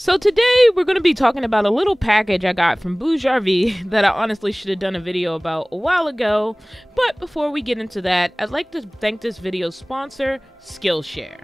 So today we're going to be talking about a little package I got from Bouge that I honestly should have done a video about a while ago. But before we get into that, I'd like to thank this video's sponsor, Skillshare.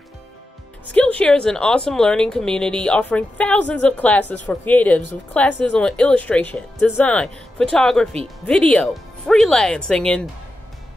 Skillshare is an awesome learning community offering thousands of classes for creatives with classes on illustration, design, photography, video, freelancing, and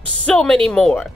so many more.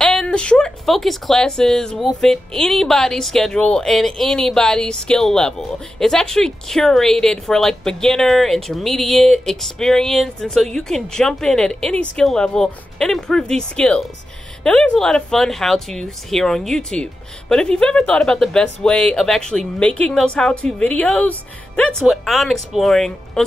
And the short focus classes will fit anybody's schedule and anybody's skill level. It's actually curated for like beginner, intermediate, experienced, and so you can jump in at any skill level and improve these skills. Now, there's a lot of fun how to's here on YouTube, but if you've ever thought about the best way of actually making those how to videos, that's what I'm exploring on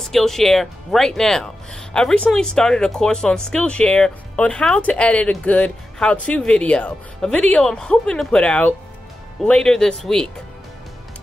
Skillshare right now. I recently started a course on Skillshare on how to edit a good how to video, a video I'm hoping to put out later this week,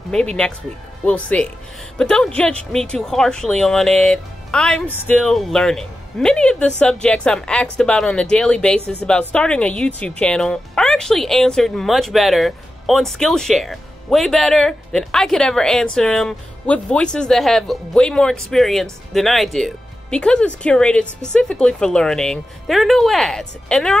maybe next week. We'll see. But don't judge me too harshly on it. I'm still learning. Many of the subjects I'm asked about on a daily basis about starting a YouTube channel are actually answered much better on Skillshare. Way better than I could ever answer them with voices that have way more experience than I do. Because it's curated specifically for learning, there are no ads, and they're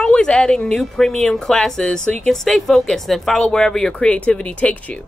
always adding new premium classes so you can stay focused and follow wherever your creativity takes you.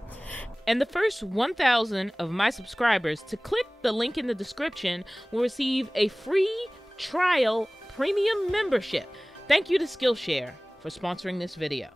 And the first 1,000 of my subscribers to click the link in the description will receive a free trial premium membership. Thank you to Skillshare for sponsoring this video.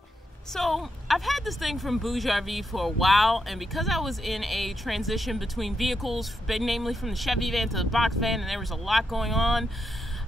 So I've had this thing from Bouge for a while, and because I was in a transition between vehicles, namely from the Chevy van to the box van, and there was a lot going on,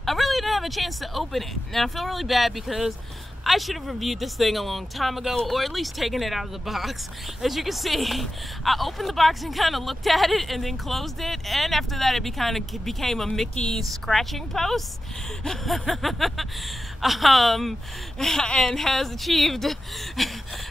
I really didn't have a chance to open it. Now I feel really bad because I should have reviewed this thing a long time ago or at least taken it out of the box. As you can see, I opened the box and kind of looked at it and then closed it and after that it be kind of became a Mickey scratching post um, and has achieved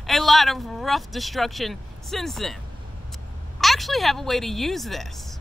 a lot of rough destruction since then. I actually have a way to use this,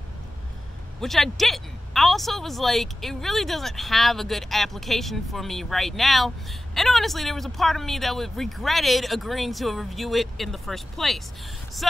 which I didn't I also was like, it really doesn't have a good application for me right now. And honestly, there was a part of me that would regretted agreeing to review it in the first place. So,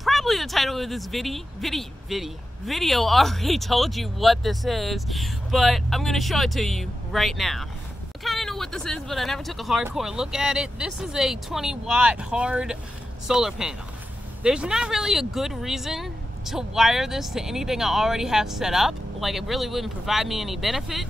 probably the title of this video, video, video, video already told you what this is, but I'm gonna show it to you right now. I kind of know what this is, but I never took a hardcore look at it. This is a 20 watt hard solar panel. There's not really a good reason to wire this to anything I already have set up. Like it really wouldn't provide me any benefit.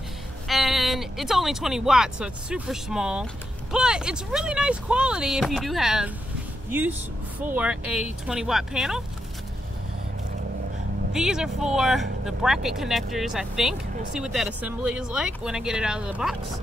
And it's only 20 watts, so it's super small. But it's really nice quality if you do have use for a 20 watt panel. These are for the bracket connectors, I think. We'll see what that assembly is like when I get it out of the box.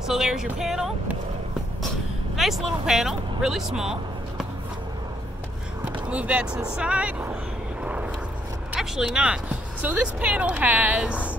So there's your panel. Nice little panel, really small. Move that to the side actually not. So this panel has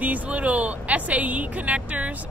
these little SAE connectors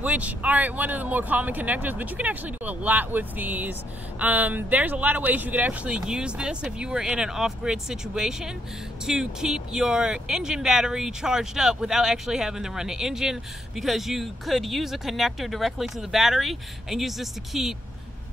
which aren't one of the more common connectors, but you can actually do a lot with these. Um, there's a lot of ways you could actually use this if you were in an off-grid situation to keep your engine battery charged up without actually having to run the engine because you could use a connector directly to the battery and use this to keep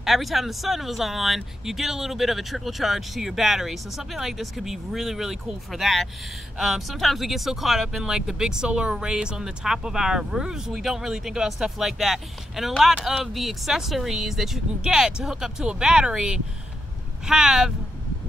every time the sun was on, you get a little bit of a trickle charge to your battery. So something like this could be really, really cool for that. Um, sometimes we get so caught up in like the big solar arrays on the top of our roofs, we don't really think about stuff like that. And a lot of the accessories that you can get to hook up to a battery have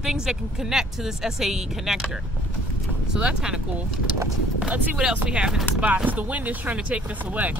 things that can connect to this SAE connector. So that's kind of cool. Let's see what else we have in this box. The wind is trying to take this away.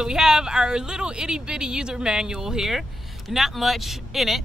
So we have our little itty bitty user manual here. Not much in it.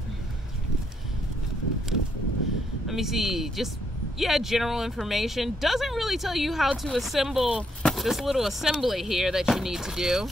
Let me see, just, yeah, general information. Doesn't really tell you how to assemble this little assembly here that you need to do.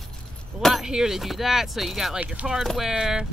A lot here to do that. So you got like your hardware.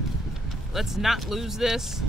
Let's not lose this.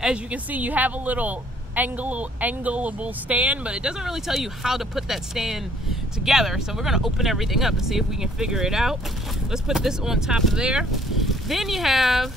As you can see, you have a little angle angleable stand, but it doesn't really tell you how to put that stand together. So we're gonna open everything up and see if we can figure it out. Let's put this on top of there. Then you have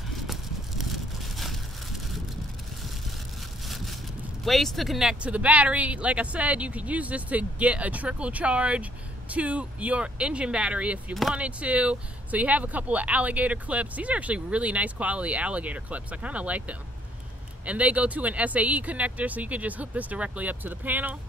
ways to connect to the battery. Like I said, you could use this to get a trickle charge to your engine battery if you wanted to. So you have a couple of alligator clips. These are actually really nice quality alligator clips. I kind of like them. and they go to an SAE connector so you can just hook this directly up to the panel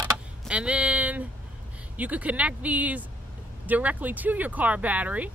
and then you could connect these directly to your car battery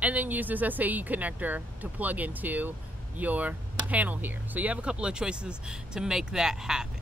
and then use this SAE connector to plug into your panel here. So you have a couple of choices to make that happen.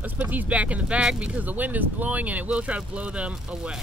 Let's put these back in the bag because the wind is blowing and it will try to blow them away.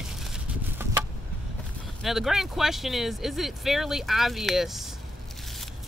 Now the grand question is, is it fairly obvious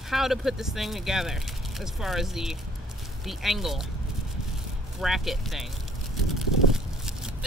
how to put this thing together as far as the the angle bracket thing?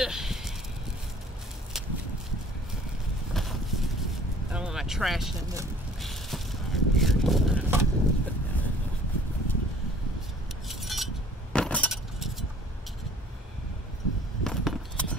Ugh. I don't want my trash in there.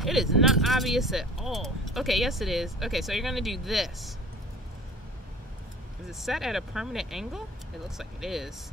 It is not obvious at all. Okay, yes it is. Okay, so you're gonna do this. Is it set at a permanent angle? It looks like it is.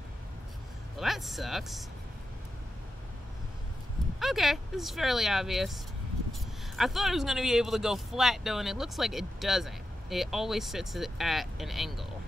Well, that sucks. Okay, this is fairly obvious. I thought it was gonna be able to go flat though, and it looks like it doesn't. It always sits at an angle.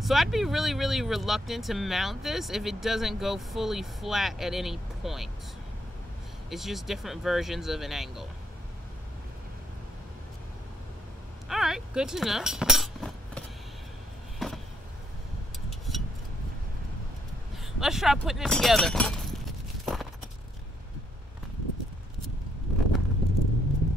So I'd be really, really reluctant to mount this if it doesn't go fully flat at any point. It's just different versions of an angle. Alright, good to know. Let's try putting it together.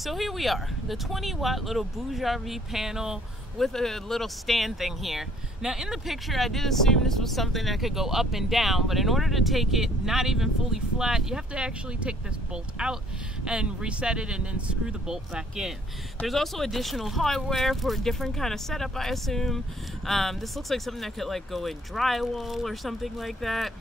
So here we are, the 20 watt little BougeRV panel with a little stand thing here. Now in the picture I did assume this was something that could go up and down, but in order to take it not even fully flat, you have to actually take this bolt out and reset it and then screw the bolt back in. There's also additional hardware for a different kind of setup I assume. Um, this looks like something that could like go in drywall or something like that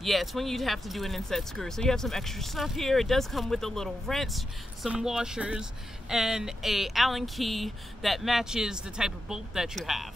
yeah, it's when you'd have to do an inset screw. So you have some extra stuff here. It does come with a little wrench, some washers, and a Allen key that matches the type of bolt that you have.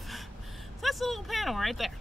So that's a little panel right there.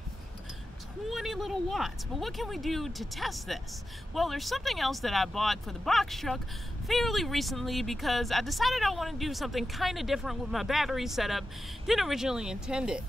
20 little watts. But what can we do to test this? Well, there's something else that I bought for the box truck fairly recently because I decided I want to do something kind of different with my battery setup. Didn't originally intend it.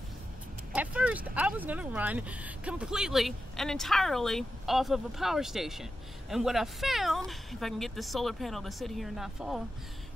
At first, I was going to run completely and entirely off of a power station. And what I found, if I can get this solar panel to sit here and not fall,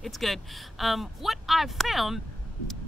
it's good. Um, what I found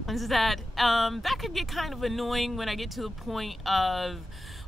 is that um, that could get kind of annoying when I get to the point of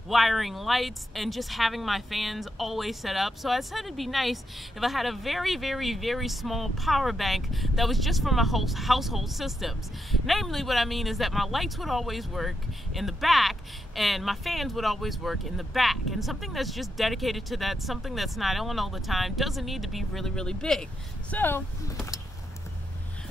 wiring lights and just having my fans always set up. So I said it'd be nice if I had a very, very, very small power bank that was just for my whole household systems. Namely, what I mean is that my lights would always work in the back and my fans would always work in the back. And something that's just dedicated to that, something that's not on all the time, doesn't need to be really, really big. So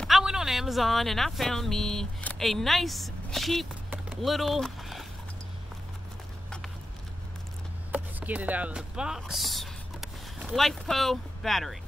I went on Amazon and I found me a nice, cheap little. Let's get it out of the box. LifePo battery.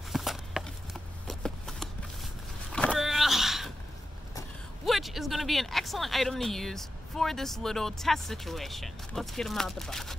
Which is going to be an excellent item to use for this little test situation. Let's get them out of the box.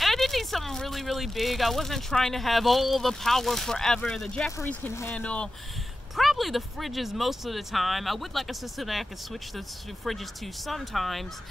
And I did need something really, really big. I wasn't trying to have all the power forever. The Jackeries can handle probably the fridges most of the time. I would like a system that I could switch the fridges to sometimes.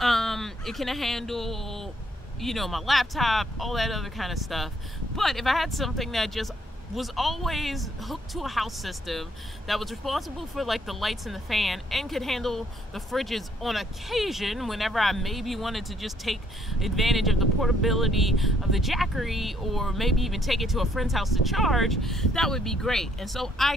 Um, it can handle, you know, my laptop, all that other kind of stuff. But if I had something that just was always hooked to a house system that was responsible for like the lights and the fan and could handle the fridges on occasion whenever I maybe wanted to just take advantage of the portability of the Jackery or maybe even take it to a friend's house to charge, that would be great. And so I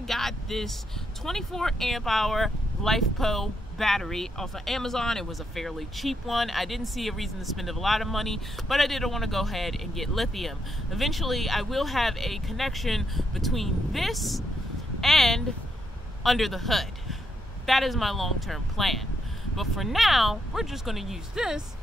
got this 24 amp hour LifePo battery off of Amazon. It was a fairly cheap one. I didn't see a reason to spend a lot of money, but I didn't want to go ahead and get lithium. Eventually, I will have a connection between this and under the hood. That is my long-term plan. But for now, we're just going to use this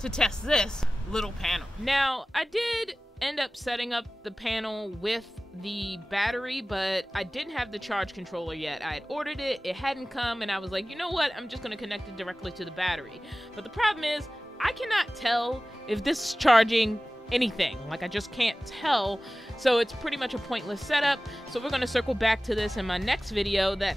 to test this little panel. Now, I did end up setting up the panel with the battery, but I didn't have the charge controller yet. I had ordered it, it hadn't come, and I was like, you know what? I'm just going to connect it directly to the battery. But the problem is, I cannot tell if this is charging anything. Like, I just can't tell. So it's pretty much a pointless setup. So we're going to circle back to this in my next video, that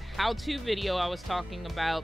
how-to video I was talking about.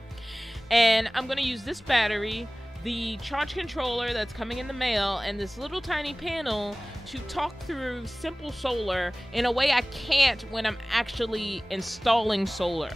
And I'm going to use this battery the charge controller that's coming in the mail and this little tiny panel to talk through simple solar in a way I can't when I'm actually installing solar.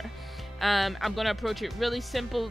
Um, I'm going to approach it really simple,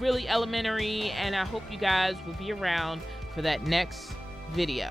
really elementary, and I hope you guys will be around for that next video.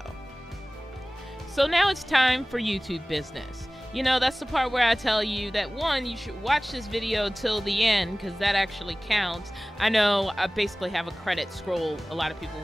So now it's time for YouTube business. You know, that's the part where I tell you that one, you should watch this video till the end because that actually counts. I know I basically have a credit scroll. A lot of people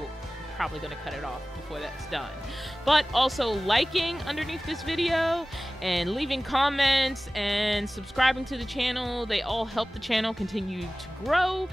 probably going to cut it off before that's done. But also liking underneath this video and leaving comments and subscribing to the channel. They all help the channel continue to grow.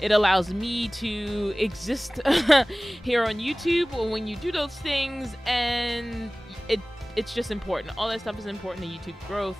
It allows me to exist here on YouTube when you do those things and it it's just important. All that stuff is important to YouTube growth,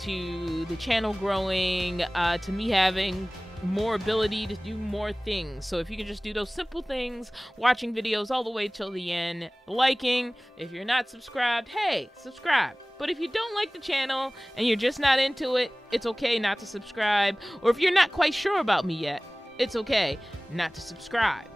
to the channel growing, uh, to me having more ability to do more things. So if you can just do those simple things, watching videos all the way till the end, liking, if you're not subscribed, hey, subscribe. But if you don't like the channel and you're just not into it, it's okay not to subscribe. Or if you're not quite sure about me yet, it's okay not to subscribe.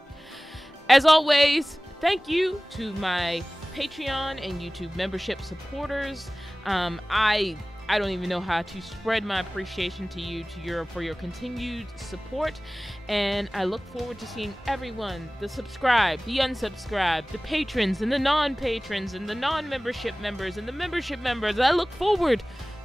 As always, thank you to my Patreon and YouTube membership supporters. Um, I I don't even know how to spread my appreciation to you to your for your continued support and I look forward to seeing everyone the subscribed, the unsubscribed, the patrons and the non-patrons and the non-membership members and the membership members. I look forward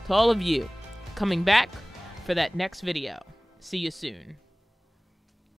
to all of you coming back for that next video. See you soon.